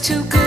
too good.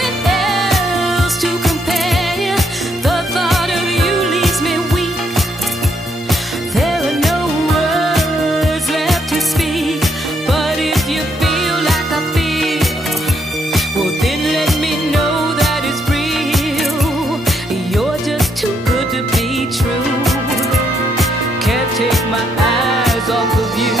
My eyes off of you.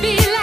Be like